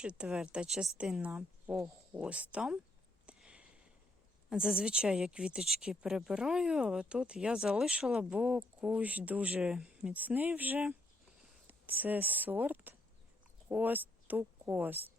Четверта частина по хостам. Зазвичай я квіточки перебираю, але тут я залишила, бо кущ дуже міцний вже. Це сорт Coast to Coast.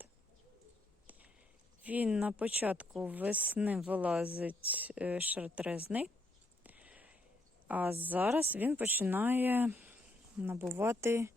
Він на початку весни вилазить е, шартрезний, а зараз він починає набувати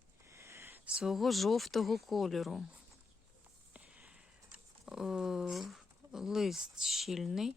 свого жовтого кольору. Е, Лист щільний.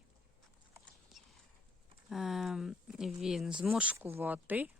Е, Він зморшкуватий.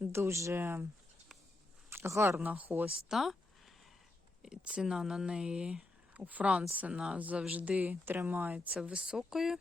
Дуже гарна хоста. Ціна на неї у Франсена завжди тримається високою.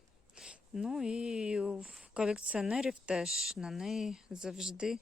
Ну і в колекціонерів теж на неї завжди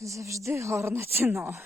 завжди гарна ціна.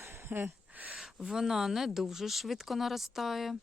Вона не дуже швидко наростає.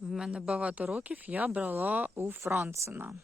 В мене багато років я брала у Францена.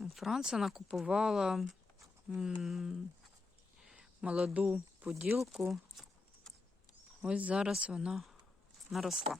У Францена купувала молоду поділку. Ось зараз вона наросла.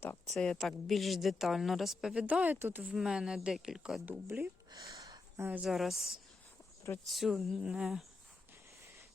Так, це я так більш детально розповідаю. Тут в мене декілька дублів. Е, Зараз про цю не,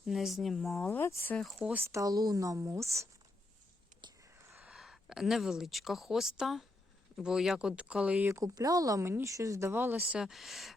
не знімала. Це хоста Луна Мус. Невеличка хоста. Бо як от коли її купляла, мені щось здавалося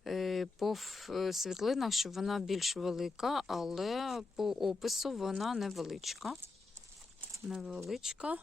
е, по е, світлинах, що вона більш велика, але по опису вона невеличка. Невеличка.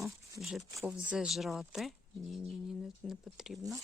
О, вже повзе жрати. Ні, ні, ні, не, потрібно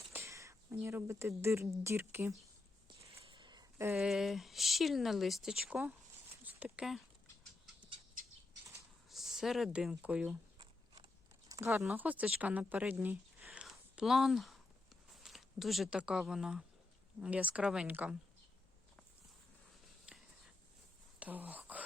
мені робити дир, дірки. Е, щільне листечко. Ось таке. З серединкою. Гарна хосточка на передній план. Дуже така вона яскравенька. Так.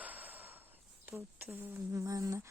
Тут в мене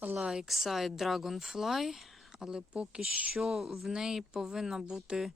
Like Side Dragonfly, але поки що в неї повинна бути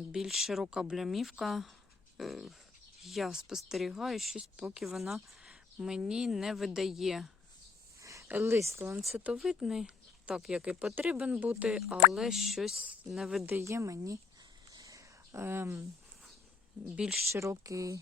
більш широка блямівка. Я спостерігаю щось, поки вона мені не видає. Лист ланцетовидний, так як і потрібен бути, але щось не видає мені ем, більш широкий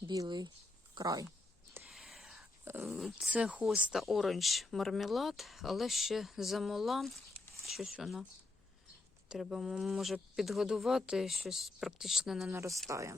білий край. Е, Це хоста оранж мармелад, але ще замола. Щось вона треба, може, підгодувати, щось практично не наростає.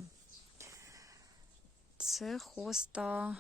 Це хоста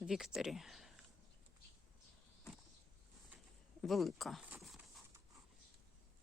Вікторі. Велика.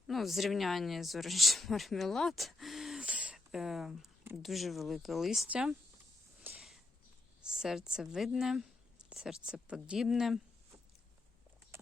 Ну, в зрівнянні з оранж мармелад. Е, дуже велике листя. Серце видне, серце подібне.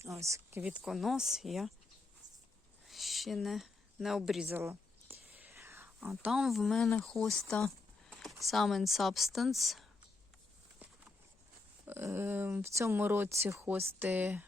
Ось квітконос я ще не, не обрізала. А там в мене хоста Summon Substance. Е, В цьому році хости.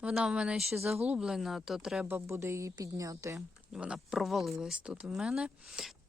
Вона в мене ще заглублена, то треба буде її підняти. Вона провалилась тут в мене.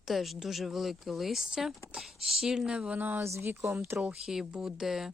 Теж дуже велике листя. Щільне, вона з віком трохи буде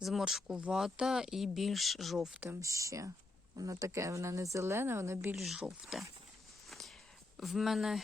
зморшкувата і більш жовтим ще. Воно таке, вона не зелене, воно більш жовте. В мене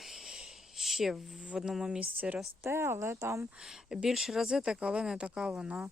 ще в одному місці росте, але там більш розеток, але не така вона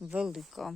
велика.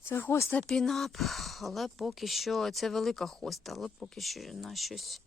Це хоста пінап, але поки що це велика хоста, але поки що на щось,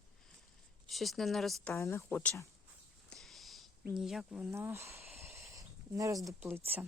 щось не наростає, не хоче. Ніяк вона не роздоплиться.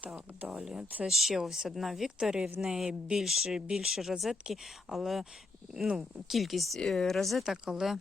Так, далі. Це ще ось одна Вікторія, в неї більше, більше розетки, але ну, кількість е, розеток, але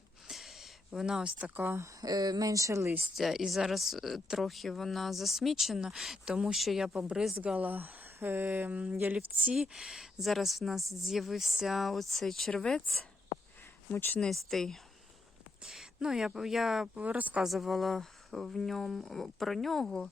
вона ось така е, менше листя. І зараз е, трохи вона засмічена, тому що я побризгала е, ялівці. Зараз в нас з'явився оцей червець мучнистий. Ну, я, я розказувала в ньому, про нього.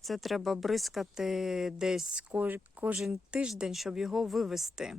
Це треба бризкати десь кожен тиждень, щоб його вивести.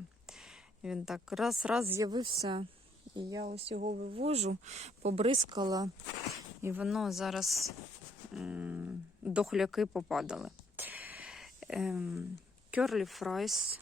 Він так раз-раз з'явився І я ось його вивожу, побризкала, і воно зараз дохляки попадали. Ем, Керлі фрайс.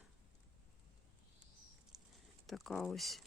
Така ось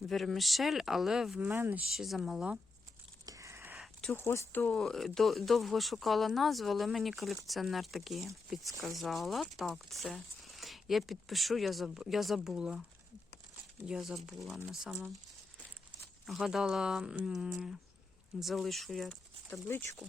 вермішель, але в мене ще замала. Цю хосту довго шукала назву, але мені колекціонер таки підсказала. Так, це. Я підпишу, я забула. Я забула на самому. Гадала, залишу я табличку.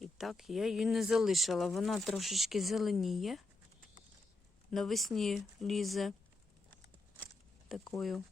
І так, я її не залишила. Вона трошечки зеленіє. Навесні лізе такою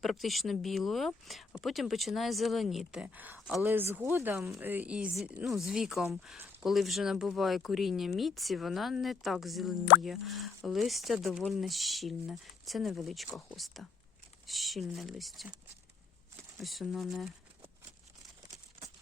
практично білою, а потім починає зеленіти. Але згодом е, і з, ну, з віком, коли вже набуває коріння міці, вона не так зеленіє. Листя доволі щільне. Це невеличка хоста. Щільне листя. Ось воно не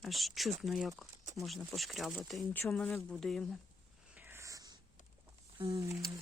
аж чутно, як можна пошкрябати. Нічого не буде йому.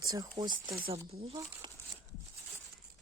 Це хоста забула.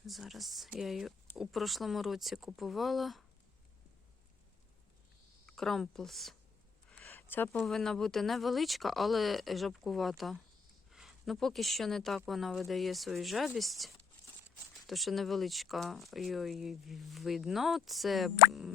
Зараз я її у прошлому році купувала. Крамплс. Ця повинна бути невеличка, але жабкувата. Ну, поки що не так вона видає свою жабість. То що невеличка її видно. Це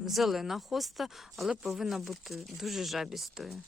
зелена хоста, але повинна бути дуже жабістою.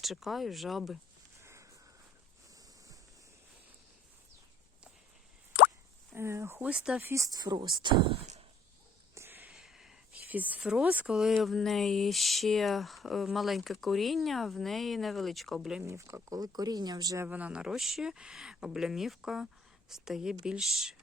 Чекаю жаби. Е, Хоста Фістфрост. Фістфрост, коли в неї ще е, маленьке коріння, в неї невеличка облямівка. Коли коріння вже вона нарощує, облямівка стає більш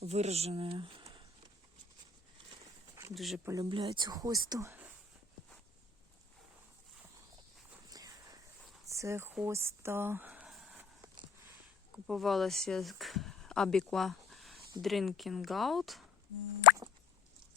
вираженою. Дуже полюбляю цю хосту. Це хоста. Купувалася як Абіква Drinking Out.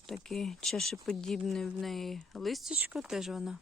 Такий чашеподібний в неї листячко. Теж вона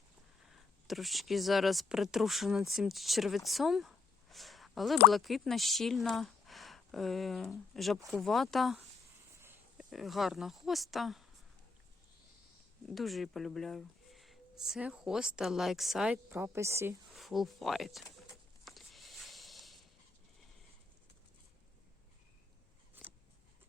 трошки зараз притрушена цим червецом, але блакитна, щільна, е, жабхувата, е, гарна хоста. Дуже її полюбляю. Це хоста Lakeside Property Full Fight.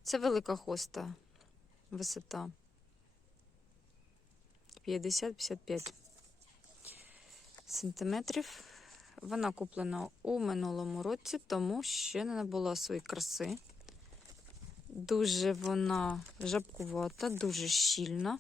Це велика хоста. Висота 50-55 сантиметрів. Вона куплена у минулому році, тому ще не набула своєї краси. Дуже вона жабкувата, дуже щільна.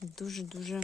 Дуже-дуже.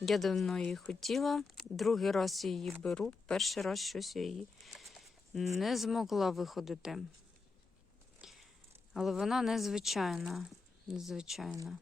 Я давно її хотіла. Другий раз її беру. Перший раз щось я її не змогла виходити. Але вона незвичайна. Незвичайна.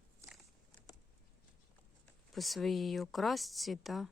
По своїй окрасці та,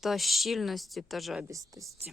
та щільності та жабістості.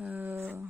Е,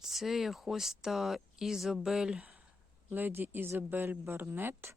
Це є хоста Ізобель, леді Ізобель Барнет.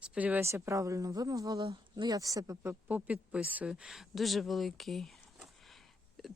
Сподіваюся, я правильно вимовила. Ну, я все попідписую. Дуже великий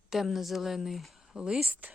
темно-зелений лист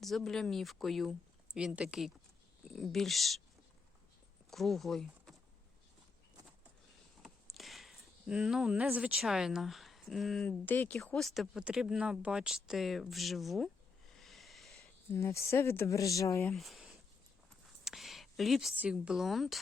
з облямівкою. Він такий більш круглий. Ну, незвичайно. Деякі хости потрібно бачити вживу. Не все відображає. Ліпстик блонд,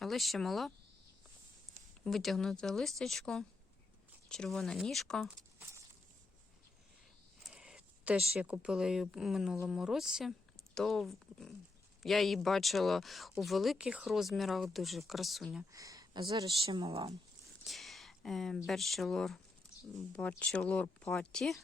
але ще мала. Витягнуте листячко, червона ніжка. Теж я купила її в минулому році, то я її бачила у великих розмірах, дуже красуня. А зараз ще мала. Берчелор Bachelor Паті.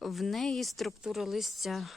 В неї структура листя,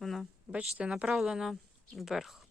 вона, бачите, направлена вверх.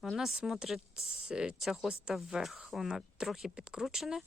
Вона смотрить е, ця хоста вверх. Вона трохи підкручена,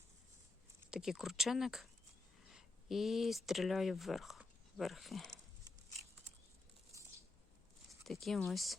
такий крученик, і стріляє вверх. Вверхи. Таким ось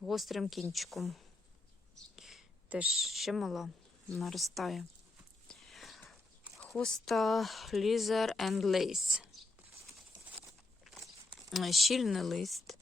гострим кінчиком. Теж ще мала, наростає. Хоста Lizard and Lace. Щільний лист.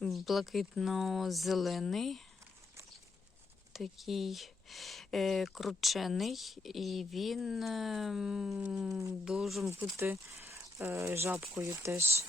Блакитно-зелений. Такий е, кручений. І він е, должен бути е, жабкою теж.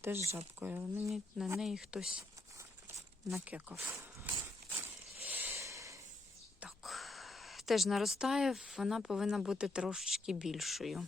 Теж жабкою. Мені на неї хтось накекав. Так. Теж наростає, вона повинна бути трошечки більшою.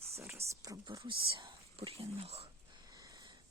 Зараз проберусь в бур'янах.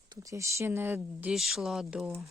Тут я ще не дійшла до,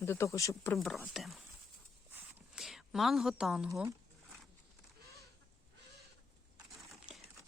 до того, щоб прибрати. Манго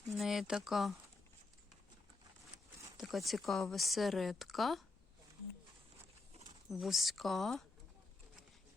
В неї така, така цікава середка, вузька.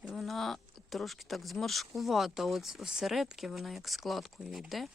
І вона трошки так зморшкувата. От осередки, вона як складкою йде,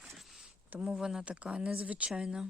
тому вона така незвичайна.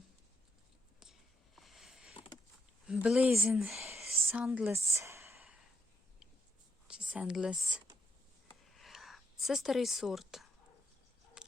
Blazing Sandless. Чи Sandless. Це старий сорт,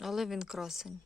але він красень.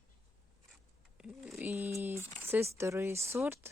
І цей старий сорт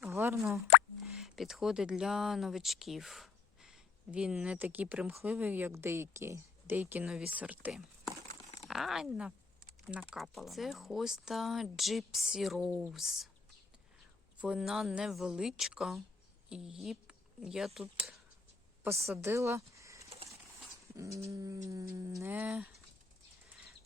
гарно підходить для новачків. Він не такий примхливий, як деякі, деякі нові сорти. Ай, на, накапала. Це хоста Gypsy Rose. Вона невеличка. Її я тут посадила не.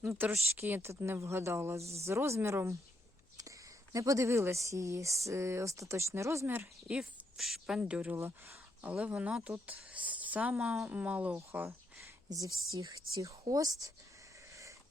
Ну, трошечки я тут не вгадала з розміром. Не подивилась її е, остаточний розмір і вшпандюрила. Але вона тут сама малоха зі всіх цих хост.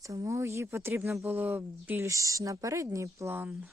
Тому їй потрібно було більш на передній план.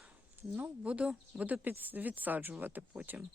Ну, буду, буду відсаджувати потім.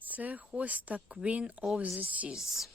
Це хоста Queen of the Seas.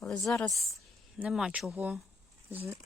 Але зараз нема чого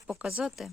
показати.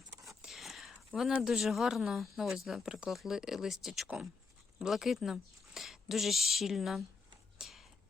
Вона дуже гарна, ну ось, наприклад, ли, листячком. Блакитна, дуже щільна,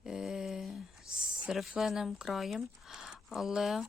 е, з рифленим краєм. Але,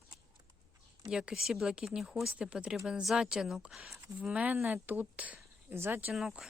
як і всі блакитні хости, потрібен затінок. В мене тут затінок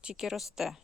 тільки росте.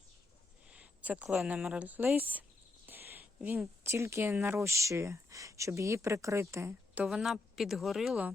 Це Clan Emerald Lace. Він тільки нарощує, щоб її прикрити. То вона підгорила.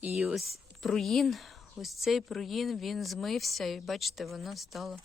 І ось пруїн, ось цей пруїн, він змився, і бачите, вона стала,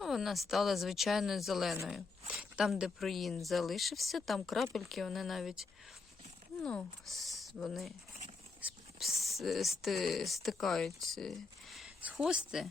ну, вона стала звичайною зеленою. Там, де пруїн залишився, там крапельки, вони навіть, ну, вони стикають е, з хости.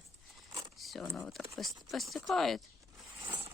Все, вона отак постикає.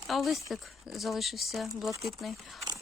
А листик залишився блакитний.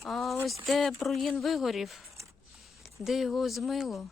А ось де пруїн вигорів, де його змило,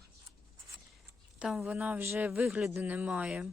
там вона вже вигляду не має.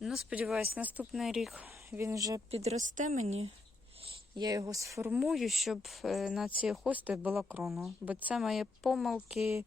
Ну, сподіваюсь, наступний рік він вже підросте мені. Я його сформую, щоб е, на ці хости була крона. Бо це мої помилки,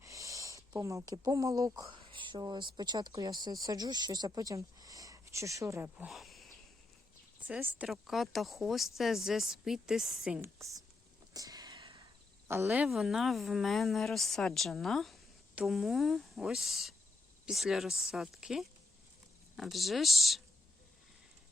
помилки, помилок, що спочатку я саджу щось, а потім чешу репу. Це строката хоста The Sweetest Things. Але вона в мене розсаджена, тому ось після розсадки, а вже ж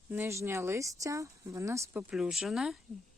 нижнє листя, вона споплюжена.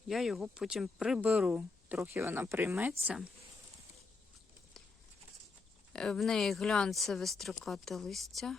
Я його потім приберу. Трохи вона прийметься. В неї глянцеве строкате листя.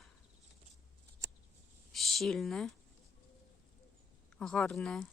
Щільне гарне.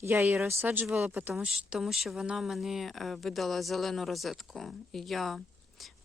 Я її розсаджувала, тому що, тому що вона мені е, видала зелену розетку. І я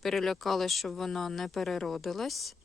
перелякала, що вона не переродилась,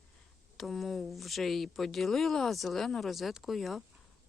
тому вже її поділила, а зелену розетку я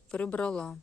прибрала.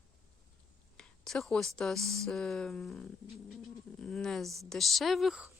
Це хоста з, е, не з дешевих,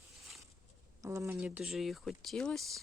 але мені дуже її хотілося.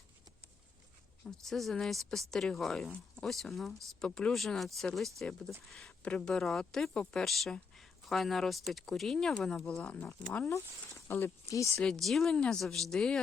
Оце за нею спостерігаю. Ось воно споплюжено, це листя я буду прибирати. По-перше, хай наростить коріння, вона була нормальна. Але після ділення завжди,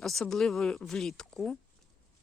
особливо влітку,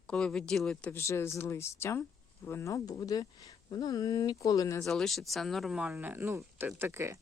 коли ви ділите вже з листям, воно буде, воно ніколи не залишиться нормальне. Ну, таке.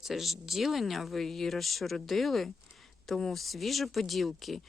Це ж ділення, ви її розшородили, тому свіжі поділки.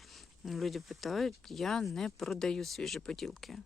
Люди питають, я не продаю свіжі поділки.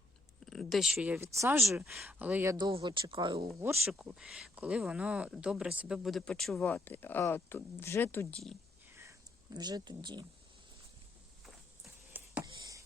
Дещо я відсаджую, але я довго чекаю у горшику, коли воно добре себе буде почувати. А тут вже тоді. Вже тоді.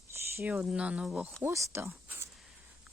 Ще одна нова хоста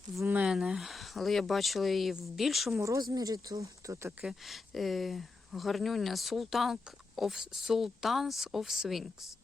в мене, але я бачила її в більшому розмірі, то, то таке е, гарнюня Sultan of, Sultans of Swings.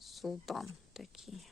Султан такий.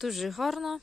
Дуже гарна.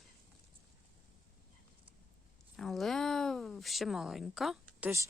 Але ще маленька. Теж,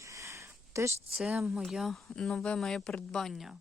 теж це моя нове моє придбання.